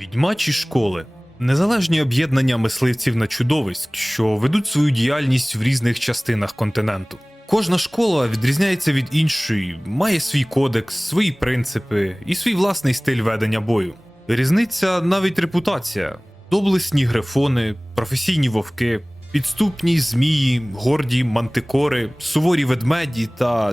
Відьмачі школи незалежні об'єднання мисливців на чудовиськ, що ведуть свою діяльність в різних частинах континенту. Кожна школа відрізняється від іншої, має свій кодекс, свої принципи і свій власний стиль ведення бою. Різниця навіть репутація: доблесні грифони, професійні вовки, підступні змії, горді мантикори, суворі ведмеді та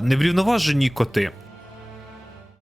неврівноважені коти.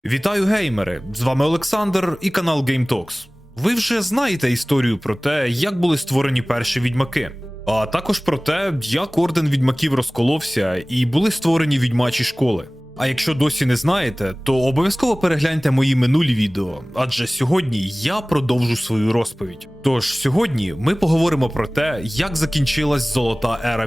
Вітаю геймери! З вами Олександр і канал Game Talks. Ви вже знаєте історію про те, як були створені перші відьмаки, а також про те, як орден відьмаків розколовся і були створені відьмачі школи. А якщо досі не знаєте, то обов'язково перегляньте мої минулі відео, адже сьогодні я продовжу свою розповідь. Тож сьогодні ми поговоримо про те, як закінчилась золота ера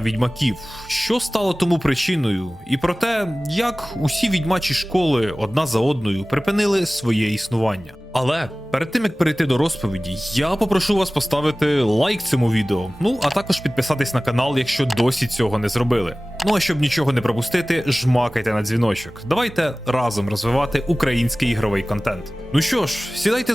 відьмаків, що стало тому причиною, і про те, як усі відьмачі школи одна за одною припинили своє існування. Але перед тим як перейти до розповіді, я попрошу вас поставити лайк цьому відео, ну а також підписатись на канал, якщо досі цього не зробили. Ну а щоб нічого не пропустити, жмакайте на дзвіночок. Давайте разом розвивати український ігровий контент. Ну що ж, сідайте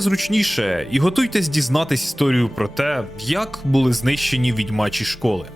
зручніше і готуйтесь дізнатись історію про те, як були знищені відьмачі школи.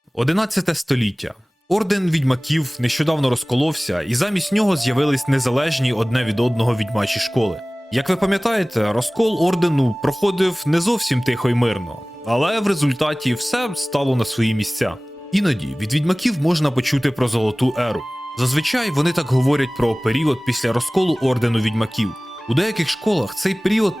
11 століття. Орден відьмаків нещодавно розколовся, і замість нього з'явились незалежні одне від одного відьмачі школи. Як ви пам'ятаєте, розкол ордену проходив не зовсім тихо й мирно, але в результаті все стало на свої місця. Іноді від відьмаків можна почути про золоту еру. Зазвичай вони так говорять про період після розколу ордену відьмаків. У деяких школах цей період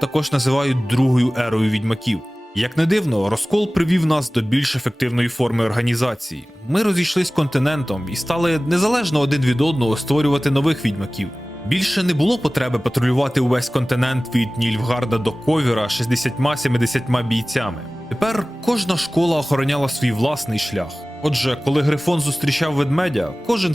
також називають другою ерою відьмаків. Як не дивно, розкол привів нас до більш ефективної форми організації. Ми розійшлись континентом і стали незалежно один від одного створювати нових відьмаків. Більше не було потреби патрулювати увесь континент від Нільфгарда до Ковіра 60-70 бійцями. Тепер кожна школа охороняла свій власний шлях. Отже, коли Грифон зустрічав ведмедя, кожен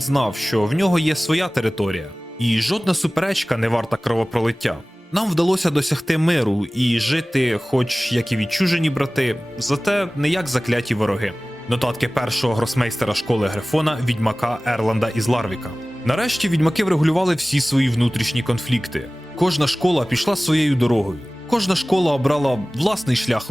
знав, що в нього є своя територія, і жодна суперечка не варта кровопролиття. Нам вдалося досягти миру і жити, хоч як і відчужені брати, зате не як закляті вороги. Нотатки першого гросмейстера школи Грифона, відьмака Ерланда із Ларвіка. Нарешті відьмаки врегулювали всі свої внутрішні конфлікти. Кожна школа пішла своєю дорогою. Кожна школа обрала власний шлях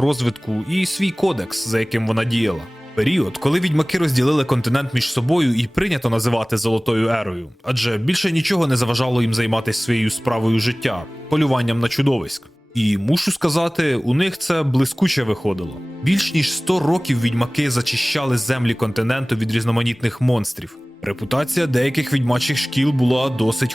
розвитку і свій кодекс, за яким вона діяла. Період, коли відьмаки розділили континент між собою і прийнято називати золотою ерою, адже більше нічого не заважало їм займатися своєю справою життя, полюванням на чудовиськ. І мушу сказати, у них це блискуче виходило. Більш ніж 100 років відьмаки зачищали землі континенту від різноманітних монстрів. Репутація деяких відьмачих шкіл була досить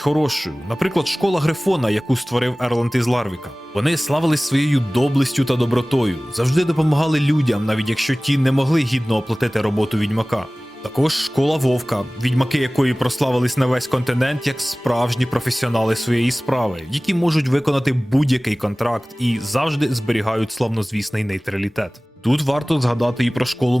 хорошою. Наприклад, школа Грифона, яку створив Ерланд із Ларвіка. Вони славились своєю доблестю та добротою, завжди допомагали людям, навіть якщо ті не могли гідно оплатити роботу відьмака. Також школа Вовка, відьмаки якої прославились на весь континент як справжні професіонали своєї справи, які можуть виконати будь-який контракт і завжди зберігають славнозвісний нейтралітет. Тут варто згадати і про школу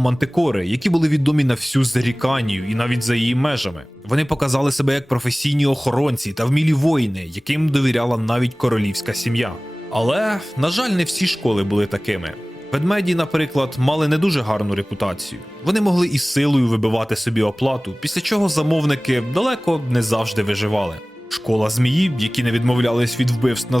Мантикори, які були відомі на всю Заріканію і навіть за її межами. Вони показали себе як професійні охоронці та вмілі воїни, яким довіряла навіть королівська сім'я. Але, на жаль, не всі школи були такими. Ведмеді, наприклад, мали не дуже гарну репутацію. Вони могли із силою вибивати собі оплату, після чого замовники далеко не завжди виживали. Школа змії, які не відмовлялись від вбивств на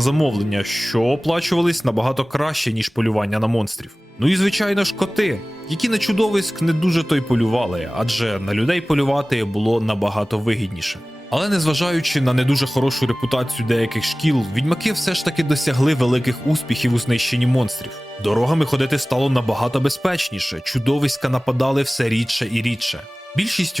замовлення, що оплачувались набагато краще, ніж полювання на монстрів. Ну і звичайно ж коти, які на чудовиськ не дуже то й полювали, адже на людей полювати було набагато вигідніше. Але незважаючи на не дуже хорошу репутацію деяких шкіл, відьмаки все ж таки досягли великих успіхів у знищенні монстрів. Дорогами ходити стало набагато безпечніше, чудовиська нападали все рідше і рідше. Більшість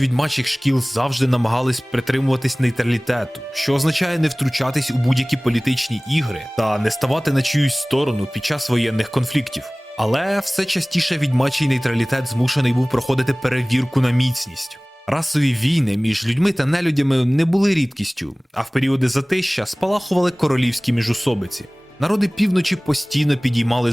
відьмачих шкіл завжди намагались притримуватись нейтралітету, що означає не втручатись у будь-які політичні ігри та не ставати на чиюсь сторону під час воєнних конфліктів. Але все частіше відьмачий нейтралітет змушений був проходити перевірку на міцність. Расові війни між людьми та нелюдями не були рідкістю, а в періоди затища спалахували королівські міжусобиці. Народи півночі постійно підіймали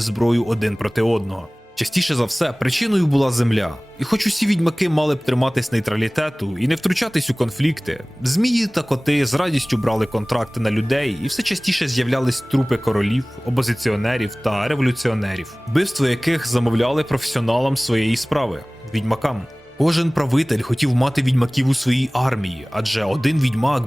зброю один проти одного. Частіше за все, причиною була земля. І хоч усі відьмаки мали б триматись нейтралітету і не втручатись у конфлікти, змії та коти з радістю брали контракти на людей, і все частіше з'являлись трупи королів, опозиціонерів та революціонерів, вбивство яких замовляли професіоналам своєї справи відьмакам. Кожен правитель хотів мати відьмаків у своїй армії, адже один відьмак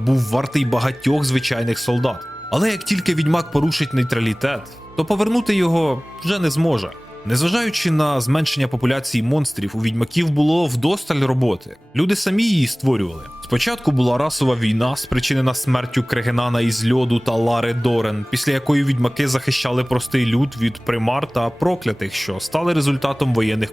був вартий багатьох звичайних солдат. Але як тільки відьмак порушить нейтралітет, то повернути його вже не зможе. Незважаючи на зменшення популяції монстрів, у відьмаків було вдосталь роботи. Люди самі її створювали. Спочатку була расова війна, спричинена смертю Крегенана із льоду та Лари Дорен, після якої відьмаки захищали простий люд від примар та проклятих, що стали результатом воєнних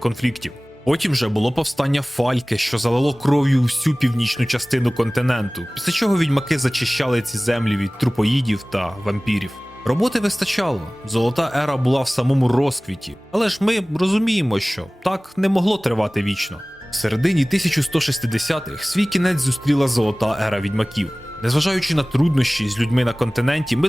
конфліктів. Потім же було повстання Фальки, що залило кров'ю всю північну частину континенту, після чого відьмаки зачищали ці землі від трупоїдів та вампірів. Роботи вистачало, золота ера була в самому розквіті, але ж ми розуміємо, що так не могло тривати вічно. В середині 1160-х свій кінець зустріла золота ера відьмаків. Незважаючи на труднощі з людьми на континенті, ми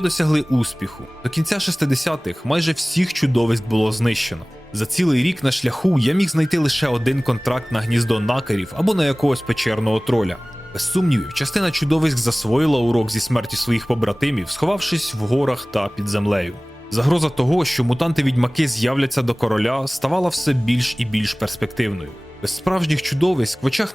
досягли успіху. До кінця 60-х майже всіх чудовиськ було знищено. За цілий рік на шляху я міг знайти лише один контракт на гніздо накерів або на якогось печерного троля. Без сумнівів, частина чудовиськ засвоїла урок зі смерті своїх побратимів, сховавшись в горах та під землею. Загроза того, що мутанти-відьмаки з'являться до короля, ставала все більш і більш перспективною. Без справжніх чудовиськ в очах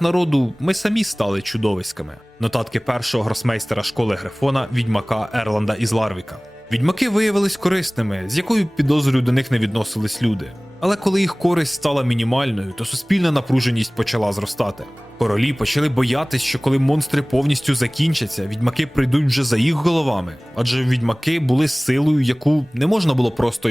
народу ми самі стали чудовиськами. Нотатки першого гросмейстера школи Грифона, відьмака Ерланда із Ларвіка. Відьмаки виявились корисними, з якою підозрою до них не відносились люди. Але коли їх користь стала мінімальною, то суспільна напруженість почала зростати. Королі почали боятись, що коли монстри повністю закінчаться, відьмаки прийдуть вже за їх головами, адже відьмаки були силою, яку не можна було просто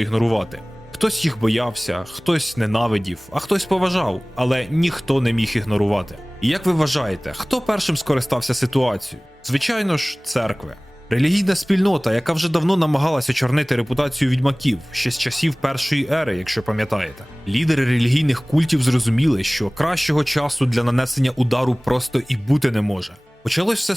ігнорувати. Хтось їх боявся, хтось ненавидів, а хтось поважав, але ніхто не міг ігнорувати. І як ви вважаєте, хто першим скористався ситуацією? Звичайно ж, церкви. Релігійна спільнота, яка вже давно намагалася чорнити репутацію відьмаків ще з часів першої ери, якщо пам'ятаєте. Лідери релігійних культів зрозуміли, що кращого часу для нанесення удару просто і бути не може. Почалось все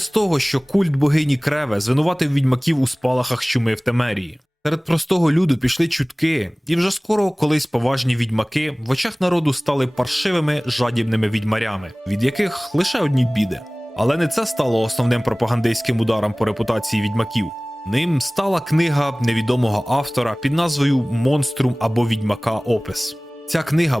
з того, що культ богині Креве звинуватив відьмаків у спалахах чуми в Темерії. Серед простого люду пішли чутки, і вже скоро колись поважні відьмаки в очах народу стали паршивими жадібними відьмарями, від яких лише одні біди. Але не це стало основним пропагандистським ударом по репутації відьмаків. Ним стала книга невідомого автора під назвою Монструм або Відьмака Опис. Ця книга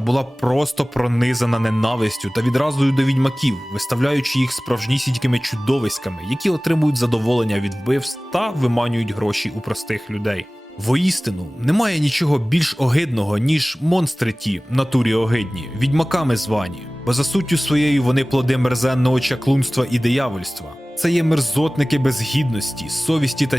була просто пронизана ненавистю та відразою до відьмаків, виставляючи їх справжнісінькими чудовиськами, які отримують задоволення від вбивств та виманюють гроші у простих людей. Воістину, немає нічого більш огидного, ніж монстри ті, натурі огидні, відьмаками звані, бо за суттю своєю вони плоди мерзенного чаклунства і диявольства. Це є мерзотники без гідності, совісті та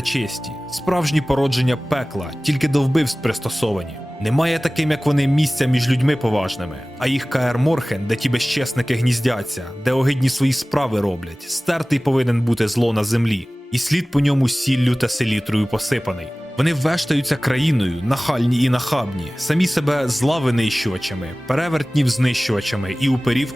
честі, справжні породження пекла, тільки до вбивств пристосовані. Немає таким, як вони, місця між людьми поважними, а їх Каер Морхен, де ті безчесники гніздяться, де огидні свої справи роблять, стертий повинен бути зло на землі, і слід по ньому сіллю та селітрою посипаний. Вони вештаються країною, нахальні і нахабні, самі себе зла винищувачами, перевертнів знищувачами і уперів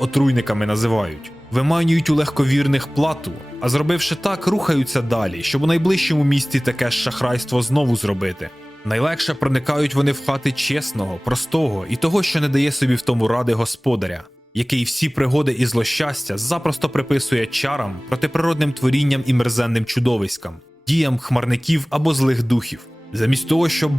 отруйниками називають. Виманюють у легковірних плату, а зробивши так, рухаються далі, щоб у найближчому місті таке ж шахрайство знову зробити. Найлегше проникають вони в хати чесного, простого і того, що не дає собі в тому ради господаря, який всі пригоди і злощастя запросто приписує чарам, протиприродним творінням і мерзенним чудовиськам, діям хмарників або злих духів. Замість того, щоб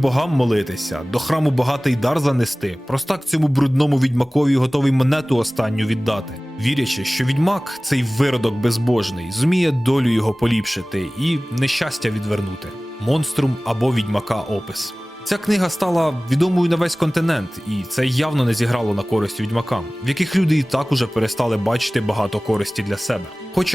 богам молитися, до храму багатий дар занести, простак цьому брудному відьмакові готовий монету останню віддати, вірячи, що відьмак, цей виродок безбожний, зуміє долю його поліпшити і нещастя відвернути. Монструм або відьмака опис. Ця книга стала відомою на весь континент, і це явно не зіграло на користь відьмакам, в яких люди і так уже перестали бачити багато користі для себе. Хоч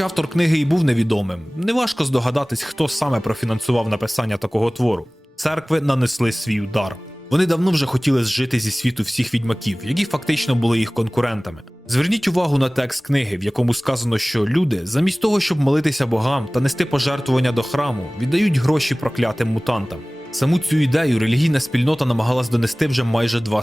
автор книги і був невідомим, неважко здогадатись, хто саме профінансував написання такого твору. Церкви нанесли свій удар. Вони давно вже хотіли зжити зі світу всіх відьмаків, які фактично були їх конкурентами. Зверніть увагу на текст книги, в якому сказано, що люди, замість того, щоб молитися богам та нести пожертвування до храму, віддають гроші проклятим мутантам. Саму цю ідею релігійна спільнота намагалась донести вже майже два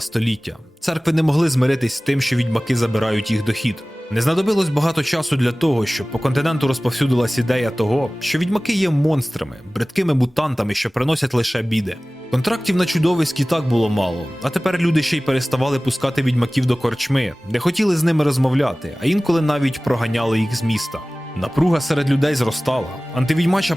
століття. Церкви не могли змиритись з тим, що відьмаки забирають їх дохід. Не знадобилось багато часу для того, щоб по континенту розповсюдилась ідея того, що відьмаки є монстрами, бридкими мутантами, що приносять лише біди. Контрактів на чудовиськ і так було мало, а тепер люди ще й переставали пускати відьмаків до корчми, де хотіли з ними розмовляти, а інколи навіть проганяли їх з міста. Напруга серед людей зростала, антивідьмача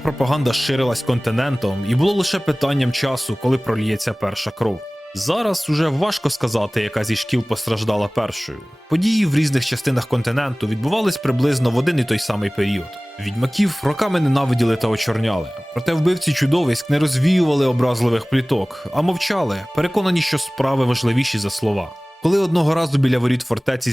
пропаганда ширилась континентом, і було лише питанням часу, коли проліється перша кров. Зараз уже важко сказати, яка зі шкіл постраждала першою. Події в різних частинах континенту відбувались приблизно в один і той самий період. Відьмаків роками ненавиділи та очорняли, проте вбивці чудовиськ не розвіювали образливих пліток, а мовчали, переконані, що справи важливіші за слова. Коли одного разу біля воріт фортеці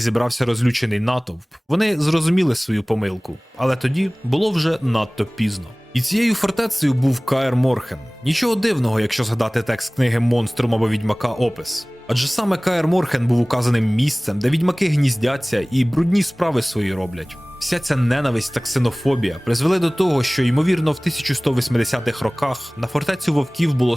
зібрався розлючений натовп, вони зрозуміли свою помилку, але тоді було вже надто пізно. І цією фортецею був Каер Морхен. Нічого дивного, якщо згадати текст книги Монструм або відьмака Опис. Адже саме Каер Морхен був указаним місцем, де відьмаки гніздяться і брудні справи свої роблять. Вся ця ненависть та ксенофобія призвели до того, що ймовірно в 1180-х роках на фортецю вовків було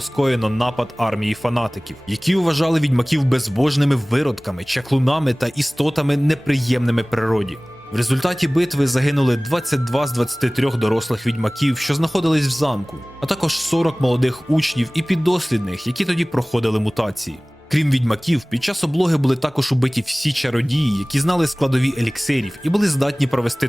скоєно напад армії фанатиків, які вважали відьмаків безбожними виродками, чаклунами та істотами неприємними природі. В результаті битви загинули 22 з 23 дорослих відьмаків, що знаходились в замку, а також 40 молодих учнів і піддослідних, які тоді проходили мутації. Крім відьмаків, під час облоги були також убиті всі чародії, які знали складові еліксирів і були здатні провести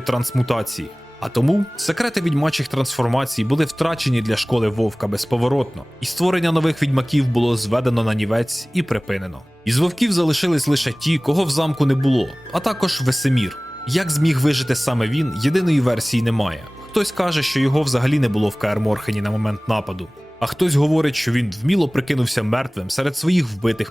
трансмутації. А тому секрети відьмачих трансформацій були втрачені для школи вовка безповоротно, і створення нових відьмаків було зведено на нівець і припинено. Із вовків залишились лише ті, кого в замку не було, а також Весемір. Як зміг вижити саме він, єдиної версії немає. Хтось каже, що його взагалі не було в Каер Морхені на момент нападу. А хтось говорить, що він вміло прикинувся мертвим серед своїх вбитих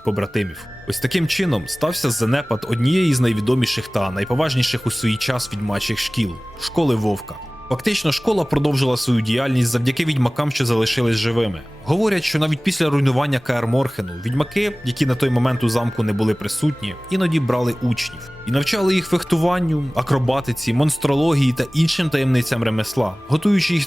побратимів. Ось таким чином стався занепад однієї з найвідоміших та найповажніших у свій час відьмачих шкіл школи Вовка. Фактично, школа продовжила свою діяльність завдяки відьмакам, що залишились живими. Говорять, що навіть після руйнування Каер Морхену відьмаки, які на той момент у замку не були присутні, іноді брали учнів і навчали їх фехтуванню, акробатиці, монстрології та іншим таємницям ремесла, готуючи їх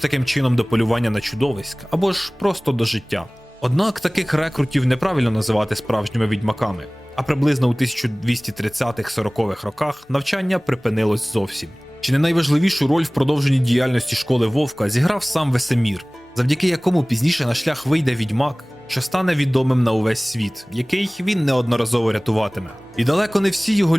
таким чином до полювання на чудовиськ або ж просто до життя. Однак таких рекрутів неправильно називати справжніми відьмаками, а приблизно у 1230-40-х роках навчання припинилось зовсім. Чи не найважливішу роль в продовженні діяльності школи Вовка зіграв сам Весемір, завдяки якому пізніше на шлях вийде відьмак, що стане відомим на увесь світ, який він неодноразово рятуватиме. І далеко не всі його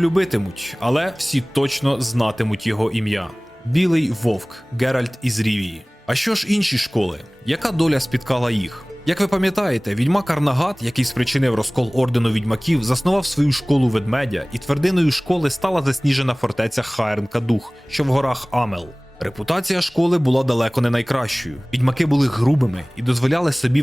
любитимуть, але всі точно знатимуть його ім'я. Білий Вовк Геральт із Рівії. А що ж інші школи? Яка доля спіткала їх? Як ви пам'ятаєте, відьмак Арнагат, який спричинив розкол ордену відьмаків, заснував свою школу ведмедя, і твердиною школи стала засніжена фортеця Хаерн Кадух, що в горах Амел. Репутація школи була далеко не найкращою. Відьмаки були грубими і дозволяли собі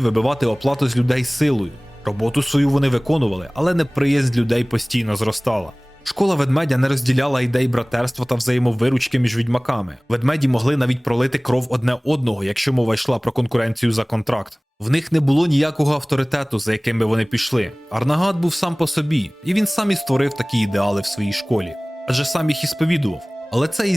вибивати оплату з людей силою. Роботу свою вони виконували, але неприязнь людей постійно зростала. Школа ведмедя не розділяла ідей братерства та взаємовиручки між відьмаками. Ведмеді могли навіть пролити кров одне одного, якщо мова йшла про конкуренцію за контракт. В них не було ніякого авторитету, за яким би вони пішли. Арнагат був сам по собі, і він сам і створив такі ідеали в своїй школі, адже сам їх і сповідував. Але це і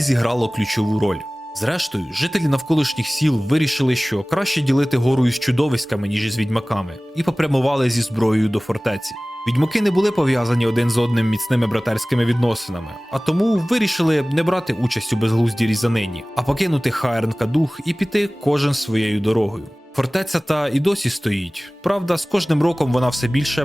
зіграло ключову роль. Зрештою, жителі навколишніх сіл вирішили, що краще ділити гору із чудовиськами, ніж із відьмаками, і попрямували зі зброєю до фортеці. Відьмаки не були пов'язані один з одним міцними братерськими відносинами, а тому вирішили не брати участь у безглуздій різанині, а покинути Хаерн Кадух і піти кожен своєю дорогою. Фортеця та і досі стоїть. Правда, з кожним роком вона все більше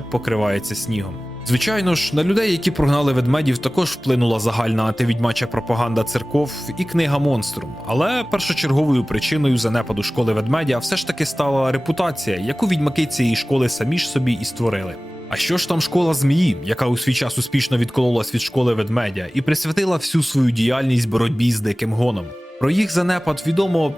покривається снігом. Звичайно ж, на людей, які прогнали ведмедів, також вплинула загальна антивідьмача пропаганда церков і книга Монструм. Але першочерговою причиною занепаду школи ведмедя все ж таки стала репутація, яку відьмаки цієї школи самі ж собі і створили. А що ж там школа змії, яка у свій час успішно відкололась від школи ведмедя і присвятила всю свою діяльність боротьбі з диким гоном? Про їх занепад відомо,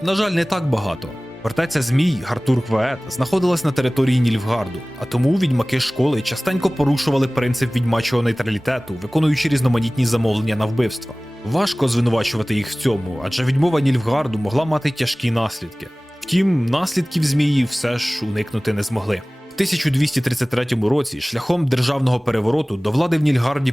на жаль, не так багато. Фортеця Змій Гартур Квеет знаходилась на території Нільфгарду, а тому відьмаки школи частенько порушували принцип відьмачого нейтралітету, виконуючи різноманітні замовлення на вбивства. Важко звинувачувати їх в цьому, адже відмова Нільфгарду могла мати тяжкі наслідки. Втім, наслідків змії все ж уникнути не змогли. В 1233 році шляхом державного перевороту до влади в Нільгарді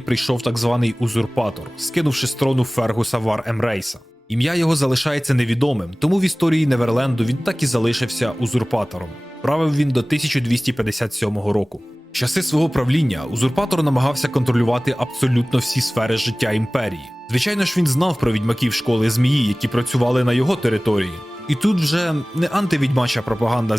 прийшов так званий узурпатор, скинувши з трону Фергуса Вар Емрейса. Ім'я його залишається невідомим, тому в історії Неверленду він так і залишився узурпатором. Правив він до 1257 року. В Часи свого правління узурпатор намагався контролювати абсолютно всі сфери життя імперії. Звичайно ж, він знав про відьмаків школи змії, які працювали на його території. І тут вже не антивідьмача пропаганда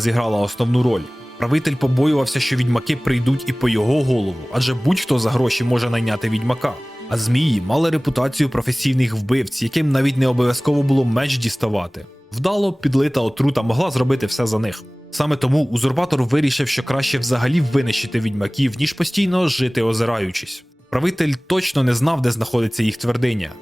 зіграла основну роль. Правитель побоювався, що відьмаки прийдуть і по його голову, адже будь-хто за гроші може найняти відьмака. А змії мали репутацію професійних вбивць, яким навіть не обов'язково було меч діставати. Вдало підлита отрута могла зробити все за них. Саме тому узурпатор вирішив, що краще взагалі винищити відьмаків, ніж постійно жити озираючись. Правитель точно не знав, де знаходиться їх твердиня.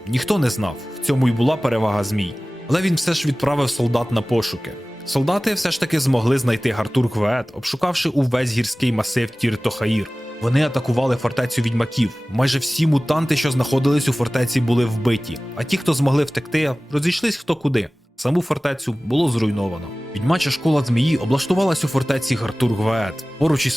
Ніхто не знав, в цьому й була перевага змій. Але він все ж відправив солдат на пошуки. Солдати все ж таки змогли знайти Гартур Гвеет, обшукавши увесь гірський масив Тір-Тохаїр. Вони атакували фортецю відьмаків. Майже всі мутанти, що знаходились у фортеці, були вбиті, а ті, хто змогли втекти, розійшлись хто куди. Саму фортецю було зруйновано. Відьмача школа змії облаштувалась у фортеці Гартур Гвеет. Поруч із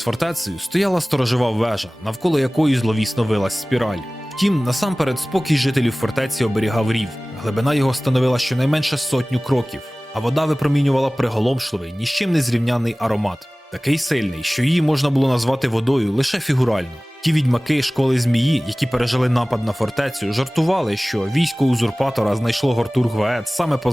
фортецею стояла сторожова вежа, навколо якої зловісно вилась спіраль. Втім, насамперед спокій жителів фортеці оберігав рів. Глибина його становила щонайменше сотню кроків, а вода випромінювала приголомшливий, ні з чим не зрівняний аромат. Такий сильний, що її можна було назвати водою лише фігурально. Ті відьмаки школи змії, які пережили напад на фортецю, жартували, що військо узурпатора знайшло Гортур Гвает саме по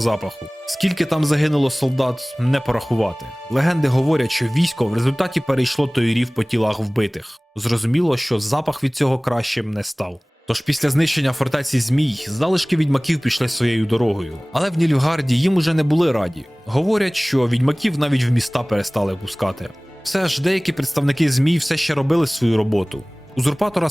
запаху. Скільки там загинуло солдат, не порахувати. Легенди говорять, що військо в результаті перейшло той рів по тілах вбитих. Зрозуміло, що запах від цього кращим не став. Тож після знищення фортеці Змій залишки відьмаків пішли своєю дорогою, але в Нільфгарді їм уже не були раді. Говорять, що відьмаків навіть в міста перестали пускати. Все ж деякі представники ЗМІ все ще робили свою роботу. Узурпатора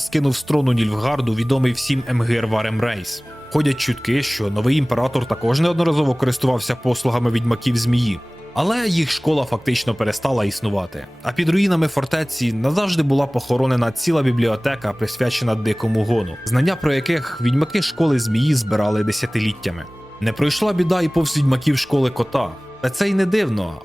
скинув з трону Нільфгарду відомий всім Емгир Варем Рейс. Ходять чутки, що новий імператор також неодноразово користувався послугами відьмаків змії. Але їх школа фактично перестала існувати. А під руїнами фортеці назавжди була похоронена ціла бібліотека, присвячена дикому гону, знання про яких відьмаки школи змії збирали десятиліттями. Не пройшла біда і повз відьмаків школи кота. Та це й не дивно,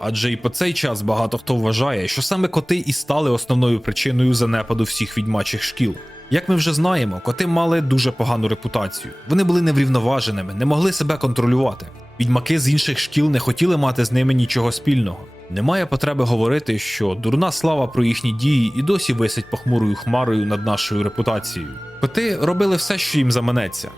адже і по цей час багато хто вважає, що саме коти і стали основною причиною занепаду всіх відьмачих шкіл. Як ми вже знаємо, коти мали дуже погану репутацію. Вони були неврівноваженими, не могли себе контролювати. Відьмаки з інших шкіл не хотіли мати з ними нічого спільного. Немає потреби говорити, що дурна слава про їхні дії і досі висить похмурою хмарою над нашою репутацією. Коти робили все, що їм заманеться.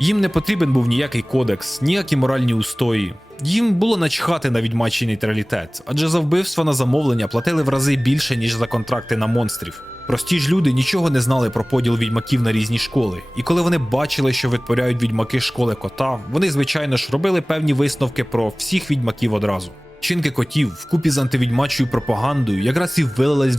Їм не потрібен був ніякий кодекс, ніякі моральні устої. Їм було начхати на відьмачий нейтралітет, адже за вбивства на замовлення платили в рази більше, ніж за контракти на монстрів. Прості ж люди нічого не знали про поділ відьмаків на різні школи, і коли вони бачили, що витворяють відьмаки школи кота, вони, звичайно ж, робили певні висновки про всіх відьмаків одразу. Чинки котів вкупі з антивідьмачою пропагандою якраз і вилились в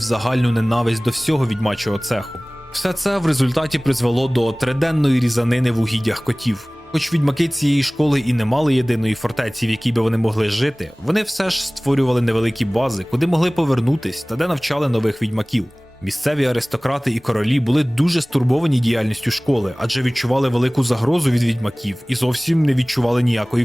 загальну ненависть до всього відьмачого цеху. Все це в результаті призвело до триденної різанини в угіддях котів. Хоч відьмаки цієї школи і не мали єдиної фортеці, в якій би вони могли жити, вони все ж створювали невеликі бази, куди могли повернутись та де навчали нових відьмаків. Місцеві аристократи і королі були дуже стурбовані діяльністю школи, адже відчували велику загрозу від відьмаків і зовсім не відчували ніякої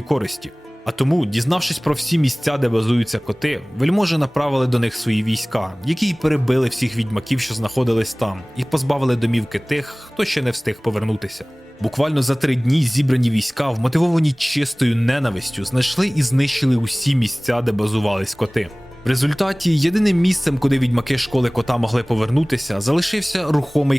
користі. А тому, дізнавшись про всі місця, де базуються коти, вельможі направили до них свої війська, які й перебили всіх відьмаків, що знаходились там, і позбавили домівки тих, хто ще не встиг повернутися. Буквально за три дні зібрані війська, вмотивовані чистою ненавистю, знайшли і знищили усі місця, де базувались коти. В результаті єдиним місцем, куди відьмаки школи кота могли повернутися, залишився рухомий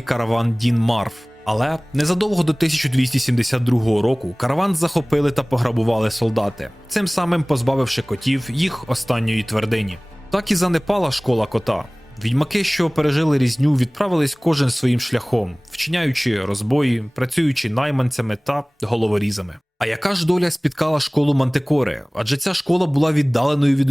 караван Дін Марф. Але незадовго до 1272 року караван захопили та пограбували солдати, цим самим позбавивши котів їх останньої твердині. Так і занепала школа кота. Відьмаки, що пережили різню, відправились кожен своїм шляхом, вчиняючи розбої, працюючи найманцями та головорізами. А яка ж доля спіткала школу Мантикори? Адже ця школа була віддаленою від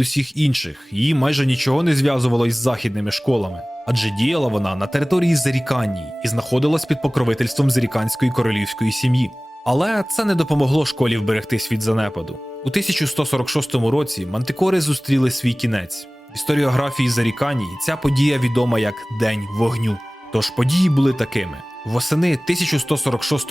усіх інших, її майже нічого не зв'язувало із західними школами. Адже діяла вона на території Заріканії і знаходилась під покровительством Заріканської королівської сім'ї. Але це не допомогло школі вберегтись від занепаду. У 1146 році мантикори зустріли свій кінець. В історіографії Заріканії ця подія відома як День вогню. Тож події були такими: восени 1146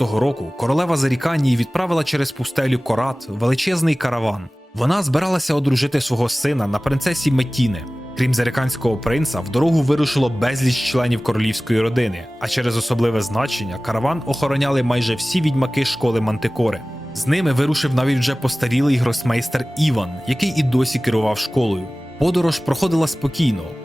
року королева Заріканії відправила через пустелю Корат величезний караван. Вона збиралася одружити свого сина на принцесі Метіне. Крім заріканського принца, в дорогу вирушило безліч членів королівської родини, а через особливе значення караван охороняли майже всі відьмаки школи Мантикори. З ними вирушив навіть вже постарілий гросмейстер Іван, який і досі керував школою. Подорож проходила спокійно,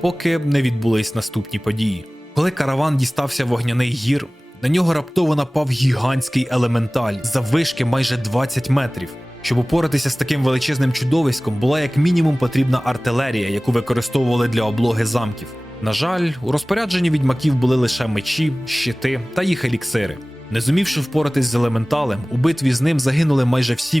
поки не відбулись наступні події. Коли караван дістався вогняний гір, на нього раптово напав гігантський елементаль заввишки майже 20 метрів. Щоб упоратися з таким величезним чудовиськом, була як мінімум потрібна артилерія, яку використовували для облоги замків. На жаль, у розпорядженні відьмаків були лише мечі, щити та їх еліксири. Не зумівши впоратись з елементалем, у битві з ним загинули майже всі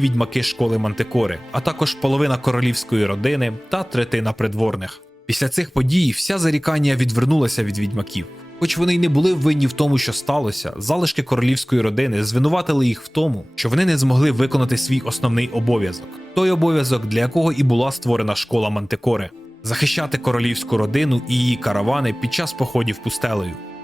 відьмаки школи Мантикори, а також половина королівської родини та третина придворних. Після цих подій вся зарікання відвернулася від відьмаків. Хоч вони й не були винні в тому, що сталося, залишки королівської родини звинуватили їх в тому, що вони не змогли виконати свій основний обов'язок той обов'язок, для якого і була створена школа Мантикори захищати королівську родину і її каравани під час походів пустелею.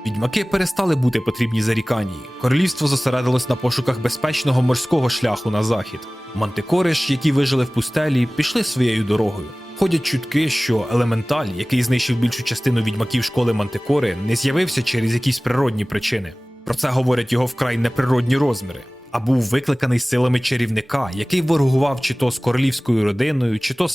Відьмаки перестали бути потрібні заріканії. Королівство зосередилось на пошуках безпечного морського шляху на захід. Мантикори ж, які вижили в пустелі, пішли своєю дорогою. Ходять чутки, що елементаль, який знищив більшу частину відьмаків школи Мантикори, не з'явився через якісь природні причини. Про це говорять його вкрай неприродні розміри. А був викликаний силами чарівника, який ворогував чи то з королівською родиною, чи то з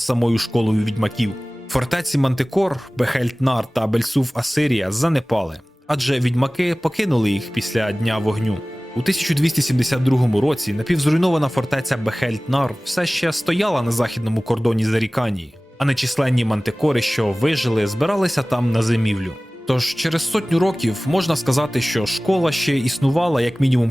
самою школою відьмаків. Фортеці Мантикор, Бехельтнар та Бельсуф Асирія занепали, адже відьмаки покинули їх після дня вогню. У 1272 році напівзруйнована фортеця Бехельтнар все ще стояла на західному кордоні Заріканії, а нечисленні мантикори, що вижили, збиралися там на зимівлю. Тож через сотню років можна сказати, що школа ще існувала як мінімум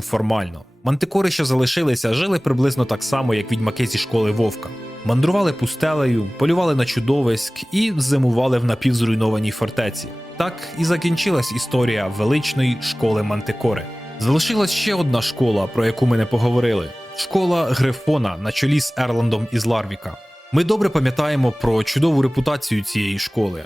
формально. Мантикори, що залишилися, жили приблизно так само, як відьмаки зі школи Вовка. Мандрували пустелею, полювали на чудовиськ і зимували в напівзруйнованій фортеці. Так і закінчилась історія величної школи Мантикори. Залишилась ще одна школа, про яку ми не поговорили: школа Грифона на чолі з Ерландом із Ларвіка. Ми добре пам'ятаємо про чудову репутацію цієї школи,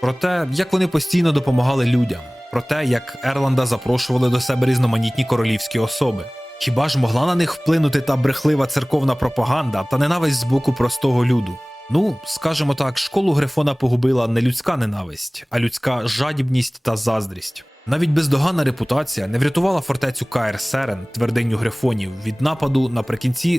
про те, як вони постійно допомагали людям, про те, як Ерланда запрошували до себе різноманітні королівські особи. Хіба ж могла на них вплинути та брехлива церковна пропаганда та ненависть з боку простого люду? Ну, скажімо так, школу Грифона погубила не людська ненависть, а людська жадібність та заздрість. Навіть бездоганна репутація не врятувала фортецю Каер Серен, твердиню грифонів, від нападу наприкінці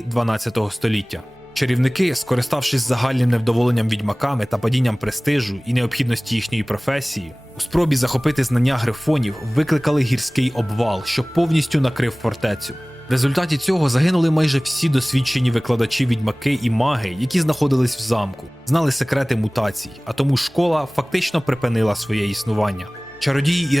12 століття. Чарівники, скориставшись загальним невдоволенням відьмаками та падінням престижу і необхідності їхньої професії, у спробі захопити знання грифонів викликали гірський обвал, що повністю накрив фортецю. В результаті цього загинули майже всі досвідчені викладачі відьмаки і маги, які знаходились в замку, знали секрети мутацій, а тому школа фактично припинила своє існування. Чародії і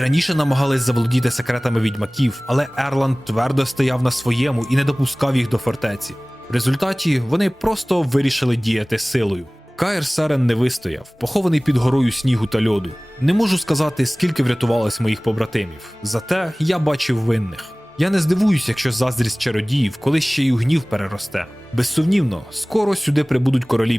раніше намагались заволодіти секретами відьмаків, але Ерланд твердо стояв на своєму і не допускав їх до фортеці. В результаті вони просто вирішили діяти силою. Каїр Серен не вистояв, похований під горою снігу та льоду. Не можу сказати, скільки врятувалось моїх побратимів. Зате я бачив винних. Я не здивуюся, якщо заздрість чародіїв колись ще й у гнів переросте. Безсумнівно, скоро сюди прибудуть королі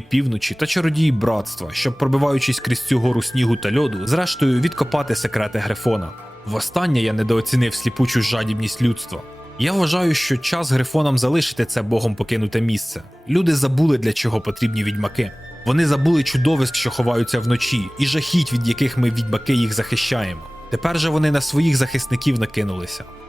півночі та чародії братства, щоб, пробиваючись крізь цю гору снігу та льоду, зрештою відкопати секрети Грифона. Востаннє я недооцінив сліпучу жадібність людства. Я вважаю, що час грифонам залишити це богом покинуте місце. Люди забули, для чого потрібні відьмаки. Вони забули чудовиськ, що ховаються вночі, і жахіть, від яких ми відьмаки їх захищаємо. Тепер же вони на своїх захисників накинулися.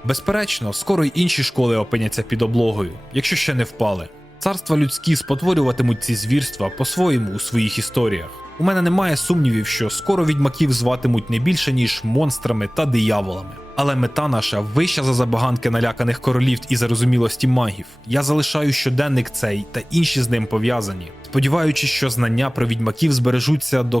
Безперечно, скоро й інші школи опиняться під облогою, якщо ще не впали. Царства людські спотворюватимуть ці звірства по-своєму у своїх історіях. У мене немає сумнівів, що скоро відьмаків зватимуть не більше, ніж монстрами та дияволами. Але мета наша вища за забаганки наляканих королів і зарозумілості магів. Я залишаю щоденник цей та інші з ним пов'язані, сподіваючись, що знання про відьмаків збережуться до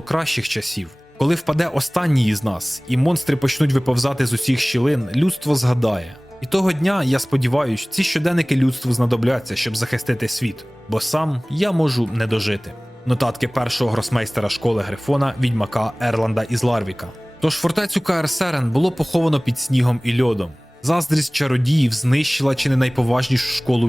кращих часів. Коли впаде останній із нас, і монстри почнуть виповзати з усіх щілин, людство згадає. І того дня, я сподіваюся, ці щоденники людству знадобляться, щоб захистити світ, бо сам я можу не дожити. Нотатки першого гросмейстера школи Грифона, відьмака Ерланда із Ларвіка. Тож фортецю Каер Серен було поховано під снігом і льодом. Заздрість чародіїв знищила чи не найповажнішу школу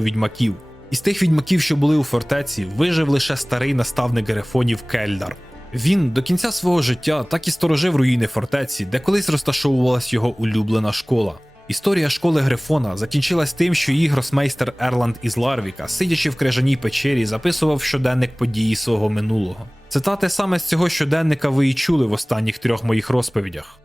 відьмаків. Із тих відьмаків, що були у фортеці, вижив лише старий наставник грифонів Кельдар. Він до кінця свого життя так і сторожив руїни фортеці, де колись розташовувалась його улюблена школа. Історія школи Грифона закінчилась тим, що її гросмейстер Ерланд із Ларвіка, сидячи в крижаній печері, записував щоденник події свого минулого. Цитати саме з цього щоденника ви і чули в останніх трьох моїх розповідях.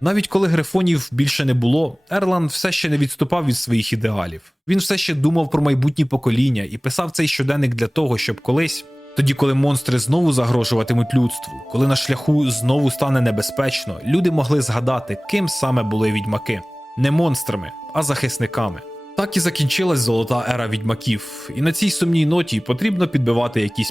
Навіть коли грифонів більше не було, Ерланд все ще не відступав від своїх ідеалів. Він все ще думав про майбутні покоління і писав цей щоденник для того, щоб колись тоді, коли монстри знову загрожуватимуть людству, коли на шляху знову стане небезпечно, люди могли згадати, ким саме були відьмаки. Не монстрами, а захисниками. Так і закінчилась золота ера відьмаків, і на цій сумній ноті потрібно підбивати якісь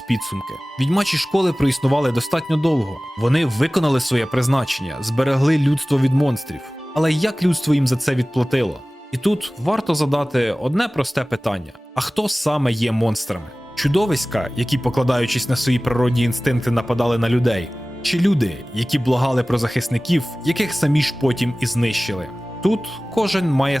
підсумки. Відьмачі школи проіснували достатньо довго. Вони виконали своє призначення, зберегли людство від монстрів. Але як людство їм за це відплатило? І тут варто задати одне просте питання: а хто саме є монстрами? Чудовиська, які, покладаючись на свої природні інстинкти, нападали на людей, чи люди, які благали про захисників, яких самі ж потім і знищили. Тут кожен має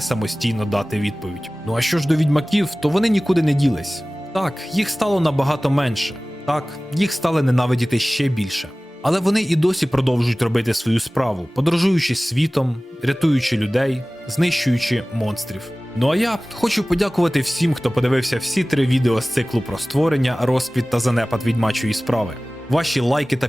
самостійно дати відповідь. Ну а що ж до відьмаків, то вони нікуди не ділись. Так, їх стало набагато менше. Так, їх стали ненавидіти ще більше. Але вони і досі продовжують робити свою справу, подорожуючи світом, рятуючи людей, знищуючи монстрів. Ну а я хочу подякувати всім, хто подивився всі три відео з циклу про створення, розквіт та занепад відьмачої справи. Ваші лайки та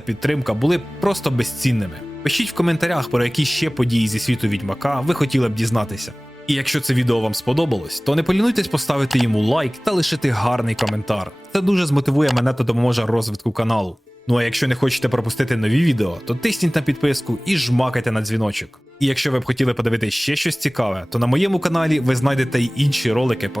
підтримка були просто безцінними. Пишіть в коментарях, про які ще події зі світу відьмака ви хотіли б дізнатися. І якщо це відео вам сподобалось, то не полінуйтесь поставити йому лайк та лишити гарний коментар. Це дуже змотивує мене та допоможе розвитку каналу. Ну а якщо не хочете пропустити нові відео, то тисніть на підписку і жмакайте на дзвіночок. І якщо ви б хотіли подивитися ще щось цікаве, то на моєму каналі ви знайдете й інші ролики по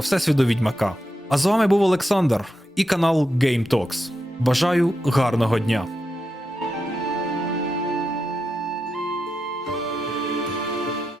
всесвіту відьмака. А з вами був Олександр і канал Game Talks. Бажаю гарного дня!